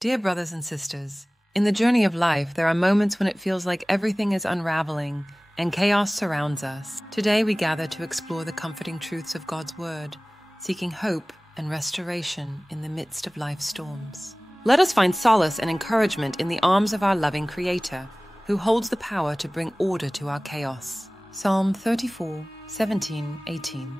Dear brothers and sisters, in the journey of life, there are moments when it feels like everything is unraveling and chaos surrounds us. Today, we gather to explore the comforting truths of God's Word, seeking hope and restoration in the midst of life's storms. Let us find solace and encouragement in the arms of our loving Creator, who holds the power to bring order to our chaos. Psalm 34, 17, 18.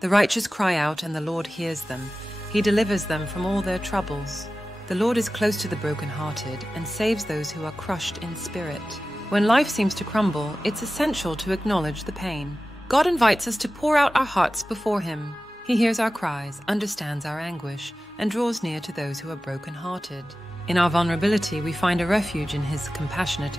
The righteous cry out, and the Lord hears them. He delivers them from all their troubles. The Lord is close to the brokenhearted and saves those who are crushed in spirit. When life seems to crumble, it's essential to acknowledge the pain. God invites us to pour out our hearts before Him. He hears our cries, understands our anguish, and draws near to those who are brokenhearted. In our vulnerability, we find a refuge in His compassionate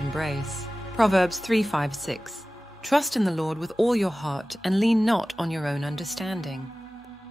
embrace. Proverbs 3 5 6. Trust in the Lord with all your heart and lean not on your own understanding.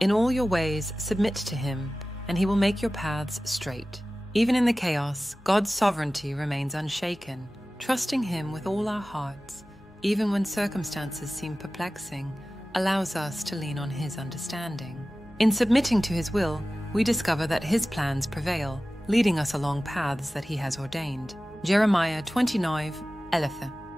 In all your ways, submit to Him and he will make your paths straight. Even in the chaos, God's sovereignty remains unshaken. Trusting him with all our hearts, even when circumstances seem perplexing, allows us to lean on his understanding. In submitting to his will, we discover that his plans prevail, leading us along paths that he has ordained. Jeremiah 29 11.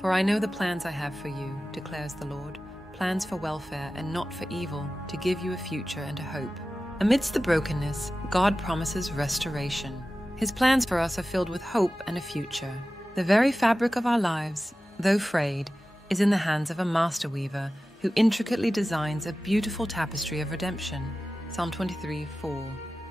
For I know the plans I have for you, declares the Lord, plans for welfare and not for evil, to give you a future and a hope. Amidst the brokenness, God promises restoration. His plans for us are filled with hope and a future. The very fabric of our lives, though frayed, is in the hands of a master weaver who intricately designs a beautiful tapestry of redemption. Psalm 23 4.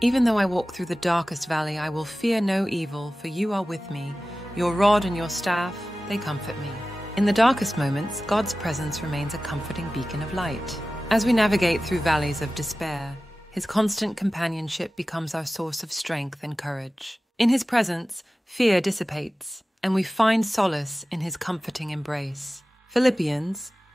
Even though I walk through the darkest valley, I will fear no evil, for you are with me. Your rod and your staff, they comfort me. In the darkest moments, God's presence remains a comforting beacon of light. As we navigate through valleys of despair, his constant companionship becomes our source of strength and courage. In his presence, fear dissipates, and we find solace in his comforting embrace. Philippians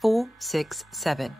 4 6 7.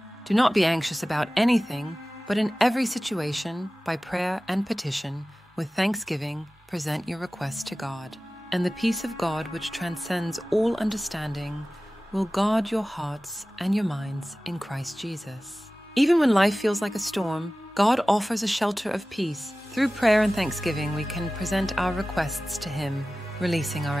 Do not be anxious about anything, but in every situation, by prayer and petition, with thanksgiving, present your requests to God. And the peace of God, which transcends all understanding, will guard your hearts and your minds in Christ Jesus. Even when life feels like a storm, God offers a shelter of peace. Through prayer and thanksgiving, we can present our requests to Him, releasing our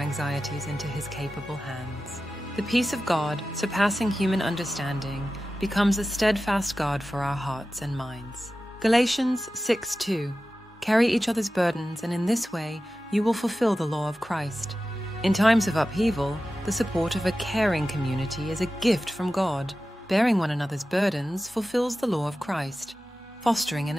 anxieties into His capable hands. The peace of God, surpassing human understanding, becomes a steadfast guard for our hearts and minds. Galatians 6 2 Carry each other's burdens, and in this way you will fulfill the law of Christ. In times of upheaval, the support of a caring community is a gift from God. Bearing one another's burdens fulfills the law of Christ fostering an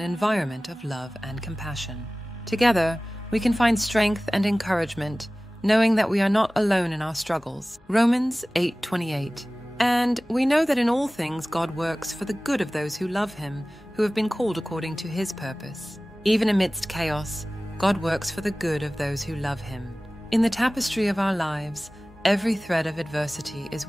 environment of love and compassion. Together, we can find strength and encouragement, knowing that we are not alone in our struggles. Romans 8:28. And we know that in all things God works for the good of those who love him, who have been called according to his purpose. Even amidst chaos, God works for the good of those who love him. In the tapestry of our lives, every thread of adversity is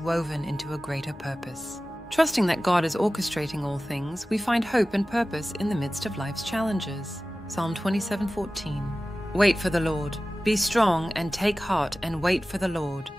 woven into a greater purpose. Trusting that God is orchestrating all things, we find hope and purpose in the midst of life's challenges. Psalm 27:14. Wait for the Lord. Be strong and take heart and wait for the Lord.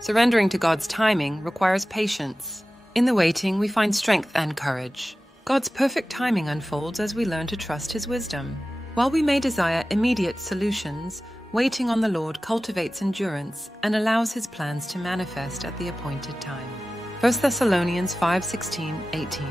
Surrendering to God's timing requires patience. In the waiting, we find strength and courage. God's perfect timing unfolds as we learn to trust His wisdom. While we may desire immediate solutions, waiting on the Lord cultivates endurance and allows His plans to manifest at the appointed time. 1 Thessalonians 5 16, 18.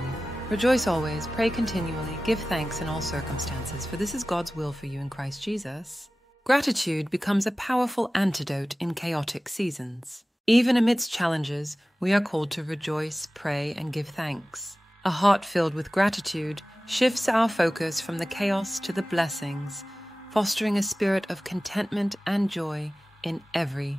Rejoice always, pray continually, give thanks in all circumstances, for this is God's will for you in Christ Jesus. Gratitude becomes a powerful antidote in chaotic seasons. Even amidst challenges, we are called to rejoice, pray, and give thanks. A heart filled with gratitude shifts our focus from the chaos to the blessings, fostering a spirit of contentment and joy in every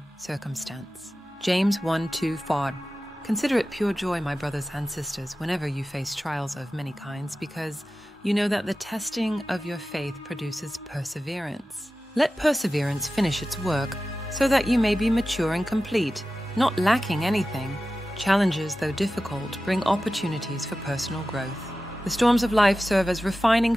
circumstance. James 1 2 4. Consider it pure joy, my brothers and sisters, whenever you face trials of many kinds, because you know that the testing of your faith produces perseverance. Let perseverance finish its work, so that you may be mature and complete, not lacking anything. Challenges, though difficult, bring opportunities for personal growth. The storms of life serve as refining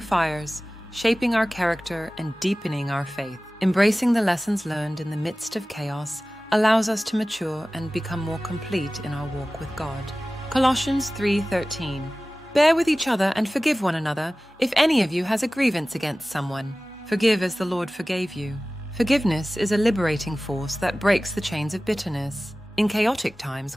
fires, shaping our character and deepening our faith. Embracing the lessons learned in the midst of chaos allows us to mature and become more complete in our walk with God. Colossians 3:13 Bear with each other and forgive one another if any of you has a grievance against someone. Forgive as the Lord forgave you. Forgiveness is a liberating force that breaks the chains of bitterness. In chaotic times,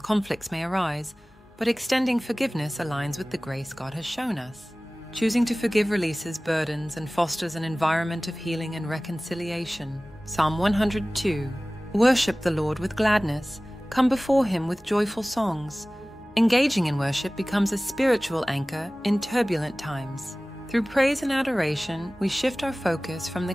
conflicts may arise, but extending forgiveness aligns with the grace God has shown us. Choosing to forgive releases burdens and fosters an environment of healing and reconciliation. Psalm 102 Worship the Lord with gladness, come before Him with joyful songs. Engaging in worship becomes a spiritual anchor in turbulent times. Through praise and adoration, we shift our focus from the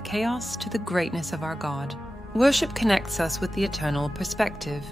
chaos to the greatness of our God. Worship connects us with the eternal perspective,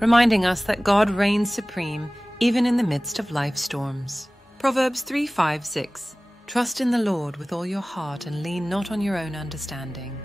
reminding us that God reigns supreme even in the midst of life storms. Proverbs 3 5 6 Trust in the Lord with all your heart and lean not on your own understanding.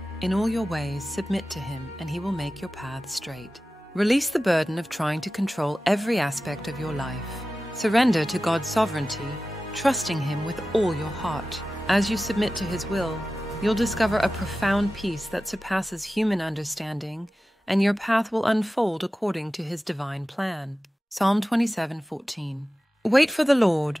In all your ways, submit to Him, and He will make your path straight. Release the burden of trying to control every aspect of your life. Surrender to God's sovereignty trusting Him with all your heart. As you submit to His will, you'll discover a profound peace that surpasses human understanding, and your path will unfold according to His divine plan. Psalm 27:14. Wait for the Lord.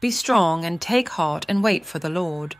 Be strong and take heart and wait for the Lord.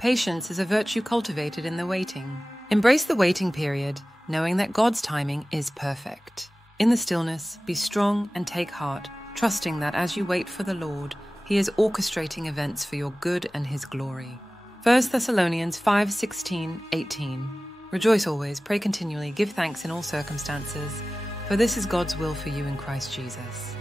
Patience is a virtue cultivated in the waiting. Embrace the waiting period, knowing that God's timing is perfect. In the stillness, be strong and take heart, trusting that as you wait for the Lord, he is orchestrating events for your good and His glory. 1 Thessalonians 5 16, 18. Rejoice always, pray continually, give thanks in all circumstances, for this is God's will for you in Christ Jesus.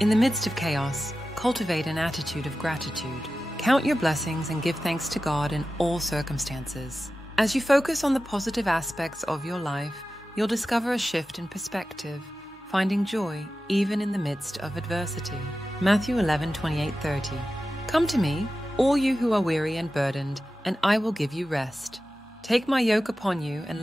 In the midst of chaos, cultivate an attitude of gratitude. Count your blessings and give thanks to God in all circumstances. As you focus on the positive aspects of your life, you'll discover a shift in perspective finding joy even in the midst of adversity. Matthew 11 28 30. Come to me, all you who are weary and burdened, and I will give you rest. Take my yoke upon you and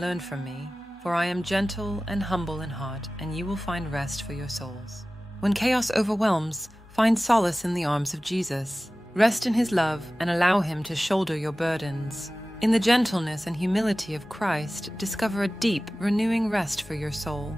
learn from me, for I am gentle and humble in heart, and you will find rest for your souls. When chaos overwhelms, find solace in the arms of Jesus. Rest in his love and allow him to shoulder your burdens. In the gentleness and humility of Christ, discover a deep, renewing rest for your soul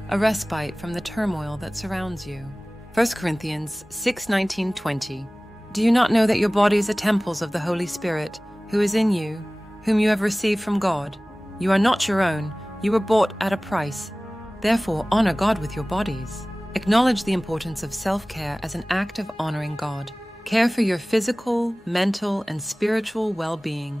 a respite from the turmoil that surrounds you. 1 Corinthians 6 19 20. Do you not know that your bodies are temples of the Holy Spirit, who is in you, whom you have received from God? You are not your own, you were bought at a price. Therefore, honor God with your bodies. Acknowledge the importance of self care as an act of honoring God. Care for your physical, mental, and spiritual well being,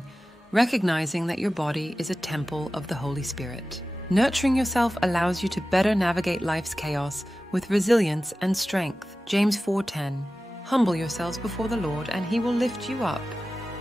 recognizing that your body is a temple of the Holy Spirit. Nurturing yourself allows you to better navigate life's chaos with resilience and strength. James 4:10. Humble yourselves before the Lord and he will lift you up.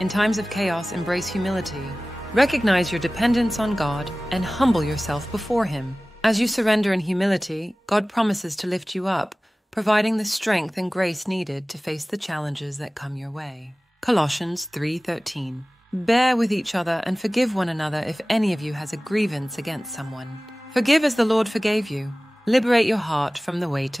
In times of chaos, embrace humility. Recognize your dependence on God and humble yourself before him. As you surrender in humility, God promises to lift you up, providing the strength and grace needed to face the challenges that come your way. Colossians 3:13. Bear with each other and forgive one another if any of you has a grievance against someone. Forgive as the Lord forgave you. Liberate your heart from the weight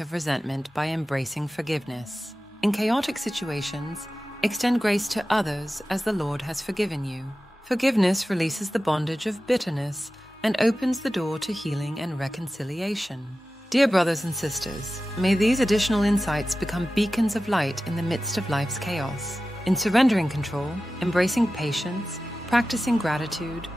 of resentment by embracing forgiveness. In chaotic situations, extend grace to others as the Lord has forgiven you. Forgiveness releases the bondage of bitterness and opens the door to healing and reconciliation. Dear brothers and sisters, may these additional insights become beacons of light in the midst of life's chaos. In surrendering control, embracing patience, practicing gratitude,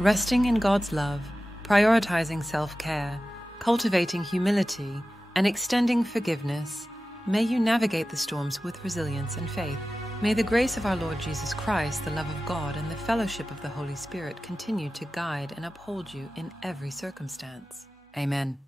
resting in God's love, prioritizing self care, cultivating humility, and extending forgiveness, may you navigate the storms with resilience and faith. May the grace of our Lord Jesus Christ, the love of God, and the fellowship of the Holy Spirit continue to guide and uphold you in every circumstance. Amen.